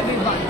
everyone.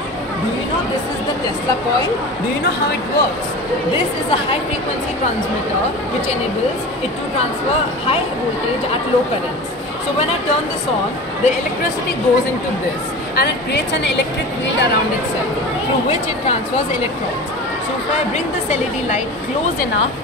Do you know this is the Tesla coil? Do you know how it works? This is a high frequency transmitter which enables it to transfer high voltage at low currents. So when I turn this on, the electricity goes into this and it creates an electric field around itself through which it transfers electrons. So if I bring this LED light close enough,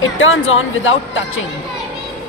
it turns on without touching.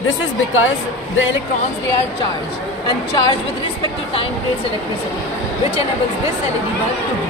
This is because the electrons they are charged and charge with respect to time creates electricity which enables this LED bulb to.